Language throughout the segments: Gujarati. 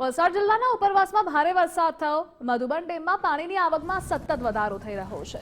વલસાડ જિલ્લાના ઉપરવાસમાં ભારે વરસાદ થયો. મધુબન ડેમમાં પાણીની આવકમાં સતત વધારો થઈ રહ્યો છે.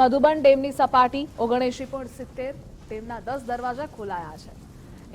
મધુબન ડેમની સપાટી ઓગણએંશી પોઈન્ટ સિત્તેર ડેમના દસ દરવાજા ખોલાયા છે.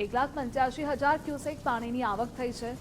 એક લાખ પંચ્યાસી હજાર ક્યુસેક પાણીની આવક થઈ છે.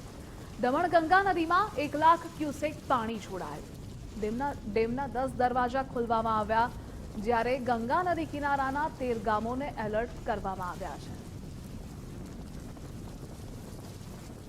દમણગંગા નદીમાં એક લાખ ક્યુસેક પાણી છોડાયું. ડેમના ડેમના દસ દરવાજા ખોલવામાં આવ્યા, જ્યારે ગંગા નદી કિનારાના તેર ગામોને એલર્ટ કરવામાં આવ્યા છે.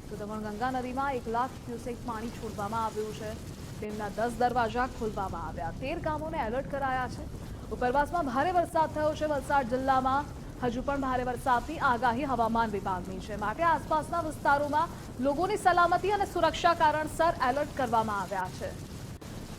તો દમણ ગંગા નદીમાં એક લાખ ક્યુસેક પાણી છોડવામાં આવ્યું છે. તેમના દસ દરવાજા ખોલવામાં આવ્યા. તેર ગામોને એલર્ટ કરાયા છે. ઉપરવાસમાં ભારે વરસાદ થયો છે વલસાડ જિલ્લામાં. હજુ પણ ભારે વરસાદની આગાહી હવામાન વિભાગની છે. માટે આસપાસના વિસ્તારોમાં લોકોની સલામતી અને સુરક્ષા કારણસર એલર્ટ કરવામાં આવ્યા છે.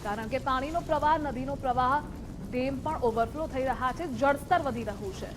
કારણ કે પાણીનો પ્રવાહ, નદીનો પ્રવાહ ડેમ પણ ઓવરફ્લો થઈ રહ્યા છે. જળસ્તર વધી રહ્યું છે.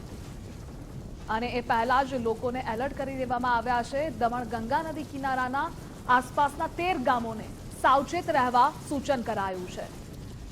અને એ પહેલા જ લોકોને એલર્ટ કરી દેવામાં આવ્યા છે. દમણ ગંગા નદી કિનારાના આસપાસના તેર ગામોને સાવચેત રહેવા સૂચન કરાયું છે.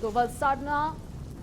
તો વલસાડના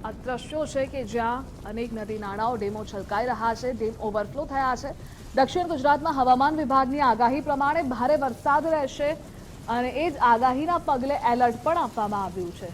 આ દ્રશ્યો છે કે જ્યાં અનેક નદી નાળાઓ ડેમો છલકાઈ રહ્યા છે, ડેમ ઓવરફ્લો થયા છે. દક્ષિણ ગુજરાતમાં હવામાન વિભાગની આગાહી પ્રમાણે ભારે વરસાદ રહેશે અને એ જ આગાહીના પગલે એલર્ટ પણ આપવામાં આવ્યું છે.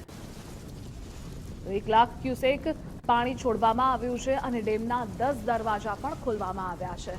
એક લાખ ક્યુસેક પાણી છોડવામાં આવ્યું છે અને ડેમના દસ દરવાજા પણ ખોલવામાં આવ્યા છે.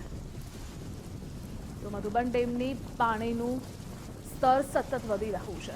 તો મધુબન ડેમની પાણીનું સ્તર સતત વધી રહ્યું છે.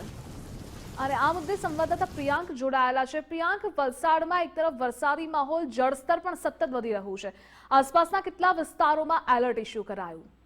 અને આ મુદ્દે સંવાદદાતા પ્રિયાંક જોડાયેલા છે. પ્રિયાંક, વલસાડમાં એક તરફ વરસાદી માહોલ, જળસ્તર પણ સતત વધી રહ્યું છે. આસપાસના કેટલા વિસ્તારોમાં એલર્ટ ઇસ્યુ કરાયું?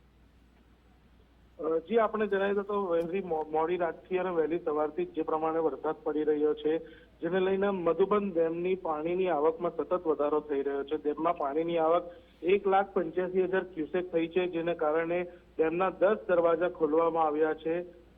જી, આપણે જણાવી તો વહેલી મોડી રાતથી અને વહેલી સવારથી જે પ્રમાણે વરસાદ પડી રહ્યો છે, જેને લઈને મધુબન ડેમની પાણીની આવકમાં સતત વધારો થઈ રહ્યો છે. ડેમમાં પાણીની આવક એક લાખ પંચ્યાસી હજાર ક્યુસેક થઈ છે, જેને કારણે ડેમના દસ દરવાજા ખોલવામાં આવ્યા છે.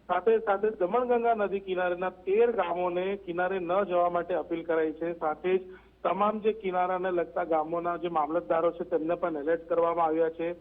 સાથે સાથે દમણગંગા નદી કિનારેના તેર ગામોને કિનારે ન જવા માટે અપીલ કરાઈ છે. સાથે જ તમામ જે કિનારાને લગતા ગામોના જે મામલતદારો છે, તેમને પણ એલર્ટ કરવામાં આવ્યા છે.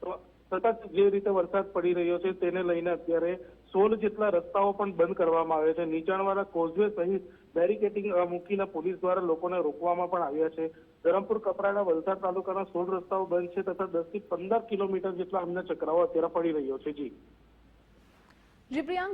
તો સતત જે રીતે વરસાદ પડી રહ્યો છે તેને લઈને અત્યારે સોળ જેટલા રસ્તાઓ પણ બંધ કરવામાં આવ્યા છે. નીચાણવાળા કોઝવે સહિત બેરિકેટિંગ મૂકીને પોલીસ દ્વારા લોકોને રોકવામાં પણ આવ્યા છે. ધરમપુર, કપરાડા, વલસાડ તાલુકાના સોળ રસ્તાઓ બંધ છે તથા દસથી પંદર કિલોમીટર જેટલા અમને ચક્રાઓ અત્યારે પડી રહ્યો છે. જી.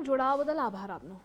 જોડાવા બદલ આભાર આપનો.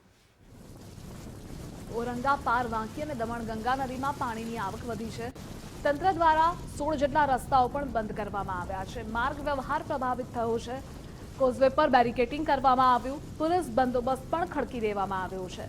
ઓરંગા પાર વાંકી અને દમણ ગંગા નદીમાં પાણીની આવક વધી છે. તંત્ર દ્વારા સોળ જેટલા રસ્તાઓ પણ બંધ કરવામાં આવ્યા છે. માર્ગ વ્યવહાર પ્રભાવિત થયો છે. કોઝવે પર બેરિકેટિંગ કરવામાં આવ્યું. પોલીસ બંદોબસ્ત પણ ખડકી દેવામાં આવ્યો છે.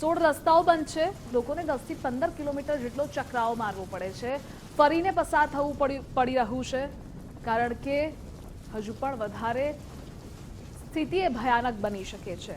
સોળ રસ્તાઓ બંધ છે. લોકોને દસથી પંદર કિલોમીટર જેટલો ચક્રાઓ મારવો પડે છે. ફરીને પસાર થવું પડી રહ્યું છે. કારણ કે હજુ પણ વધારે સ્થિતિ એ ભયાનક બની શકે છે.